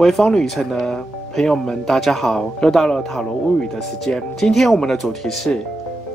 微风旅程的朋友们，大家好，又到了塔罗物语的时间。今天我们的主题是：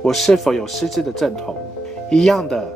我是否有失智的正统？一样的，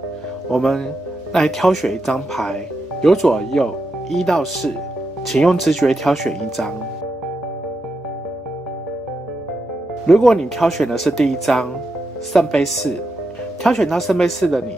我们来挑选一张牌，由左右一到四，请用直觉挑选一张。如果你挑选的是第一张圣杯四，挑选到圣杯四的你，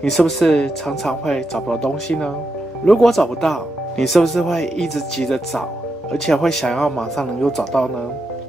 你是不是常常会找不到东西呢？如果找不到，你是不是会一直急着找，而且会想要马上能够找到呢？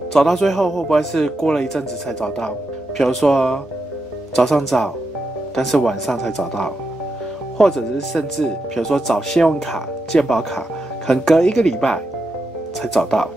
找到最后会不会是过了一阵子才找到？比如说早上找，但是晚上才找到，或者是甚至比如说找信用卡、健保卡，可能隔一个礼拜才找到。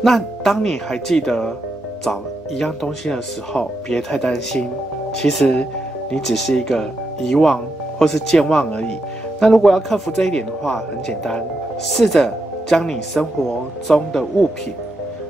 那当你还记得？找一样东西的时候，别太担心。其实你只是一个遗忘或是健忘而已。那如果要克服这一点的话，很简单，试着将你生活中的物品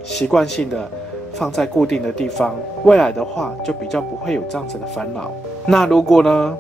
习惯性的放在固定的地方。未来的话，就比较不会有这样子的烦恼。那如果呢，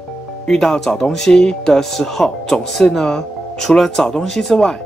遇到找东西的时候，总是呢，除了找东西之外，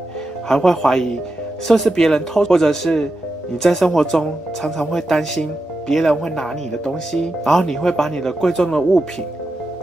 还会怀疑是不是别人偷，或者是。你在生活中常常会担心别人会拿你的东西，然后你会把你的贵重的物品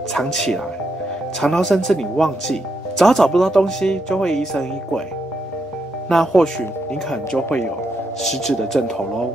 藏起来，藏到甚至你忘记，只要找不到东西就会疑神疑鬼。那或许你可能就会有失智的症头喽。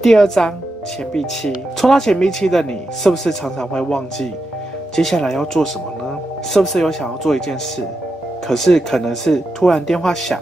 第二章钱币七，抽到钱币七的你，是不是常常会忘记接下来要做什么呢？是不是有想要做一件事，可是可能是突然电话响。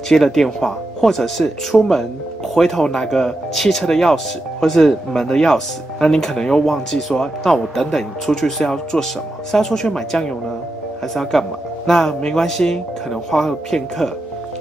接了电话，或者是出门回头拿个汽车的钥匙，或是门的钥匙，那你可能又忘记说，那我等等出去是要做什么？是要出去买酱油呢，还是要干嘛？那没关系，可能花个片刻，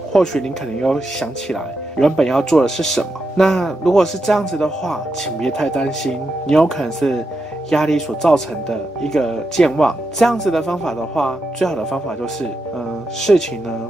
或许你可能又想起来原本要做的是什么。那如果是这样子的话，请别太担心，你有可能是压力所造成的一个健忘。这样子的方法的话，最好的方法就是，嗯，事情呢。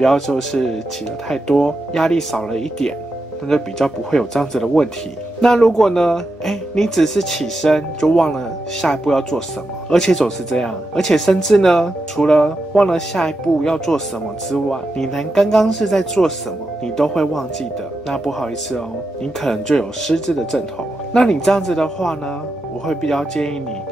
不要就是挤得太多，压力少了一点，那就比较不会有这样子的问题。那如果呢？哎，你只是起身就忘了下一步要做什么，而且总是这样，而且甚至呢，除了忘了下一步要做什么之外，你连刚刚是在做什么你都会忘记的。那不好意思哦，你可能就有失智的症头。那你这样子的话呢，我会比较建议你，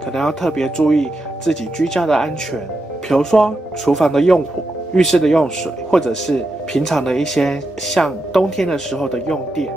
可能要特别注意自己居家的安全，比如说厨房的用火。浴室的用水，或者是平常的一些像冬天的时候的用电，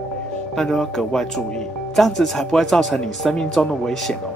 那都要格外注意，这样子才不会造成你生命中的危险哦。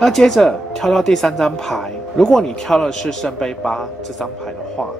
那接着挑到第三张牌，如果你挑的是圣杯八这张牌的话，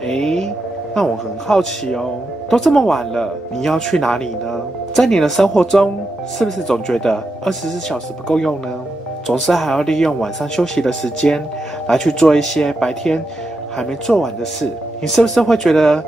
诶，那我很好奇哦，都这么晚了，你要去哪里呢？在你的生活中，是不是总觉得二十四小时不够用呢？总是还要利用晚上休息的时间来去做一些白天还没做完的事，你是不是会觉得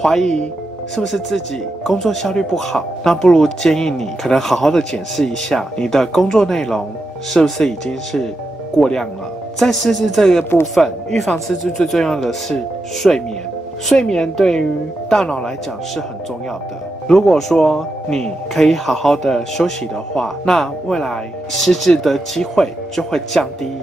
怀疑是不是自己工作效率不好？那不如建议你可能好好的检视一下你的工作内容是不是已经是过量了。在失智这个部分，预防失智最重要的是睡眠。睡眠对于大脑来讲是很重要的。如果说你可以好好的休息的话，那未来失智的机会就会降低一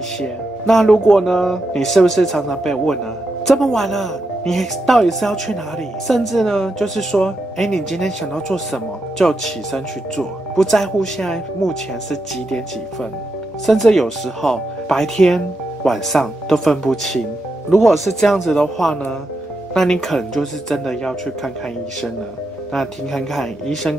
些。那如果呢，你是不是常常被问呢？这么晚了，你到底是要去哪里？甚至呢，就是说，哎，你今天想到做什么就起身去做，不在乎现在目前是几点几分，甚至有时候白天晚上都分不清。如果是这样子的话呢？那你可能就是真的要去看看医生了。那听看看医生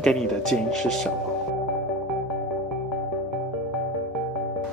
给你的建议是什么？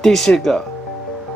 第四个，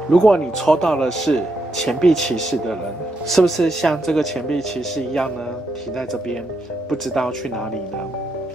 如果你抽到的是钱币骑士的人，是不是像这个钱币骑士一样呢？停在这边，不知道去哪里呢？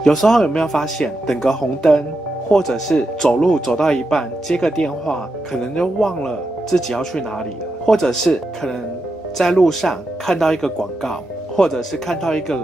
有时候有没有发现，等个红灯，或者是走路走到一半接个电话，可能就忘了自己要去哪里了，或者是可能。在路上看到一个广告，或者是看到一个人，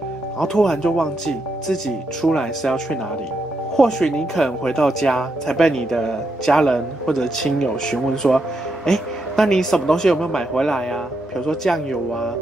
然后突然就忘记自己出来是要去哪里。或许你可能回到家才被你的家人或者亲友询问说：“哎，那你什么东西有没有买回来呀？比如说酱油啊，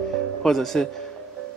或者是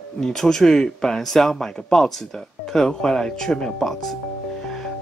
你出去本来是要买个报纸的，可回来却没有报纸。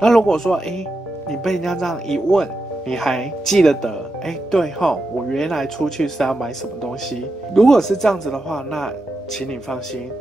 那如果说哎，你被人家这样一问，你还记得得？哎，对哈，我原来出去是要买什么东西。如果是这样子的话，那请你放心，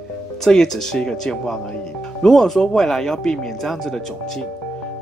这也只是一个健忘而已。如果说未来要避免这样子的窘境，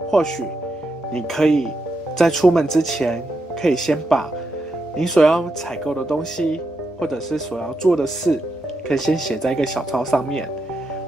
或许你可以在出门之前，可以先把你所要采购的东西，或者是所要做的事，可以先写在一个小抄上面，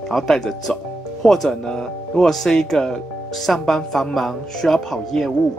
然后带着走。或者呢，如果是一个上班繁忙需要跑业务，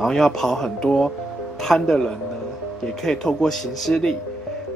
然后要跑很多摊的人呢，也可以透过行事历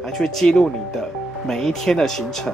来去记录你的每一天的行程。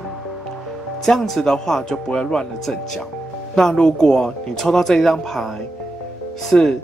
这样子的话就不会乱了阵脚。那如果你抽到这一张牌，是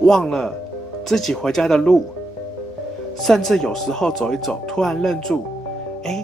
忘了自己回家的路，甚至有时候走一走突然愣住，哎，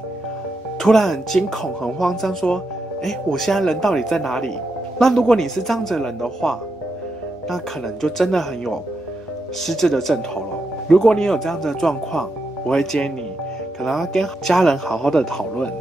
突然很惊恐、很慌张，说：“哎，我现在人到底在哪里？”那如果你是这样子人的话，那可能就真的很有失智的症头了。如果你有这样的状况，我会建议你可能要跟家人好好的讨论。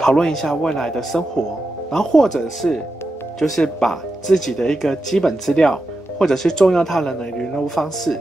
讨论一下未来的生活，然后或者是，就是把自己的一个基本资料，或者是重要他人的联络方式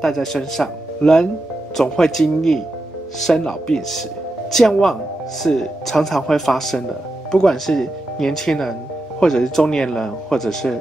带在身上。人总会经历生老病死，健忘是常常会发生的，不管是年轻人，或者是中年人，或者是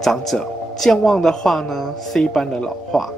长者。健忘的话呢，是一般的老化。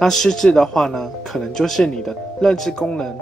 那失智的话呢，可能就是你的认知功能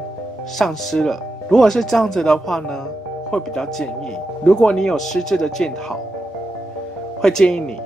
丧失了。如果是这样子的话呢，会比较建议，如果你有失智的检讨，会建议你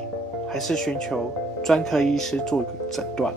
还是寻求专科医师做诊断。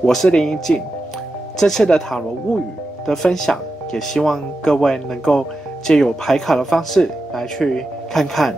我是林一静，这次的塔罗物语的分享，也希望各位能够借由排卡的方式来去看看，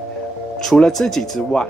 除了自己之外，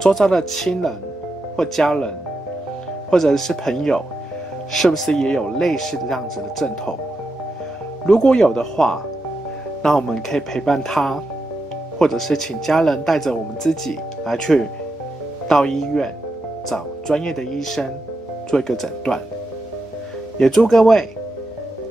周遭的亲人或家人，或者是朋友，是不是也有类似的这样子的阵痛？如果有的话，那我们可以陪伴他，或者是请家人带着我们自己来去到医院找专业的医生做一个诊断。也祝各位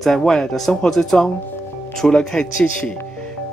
在未来的生活之中，除了可以记起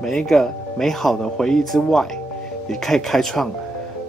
每一个美好的回忆之外，也可以开创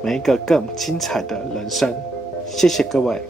每一个更精彩的人生。谢谢各位。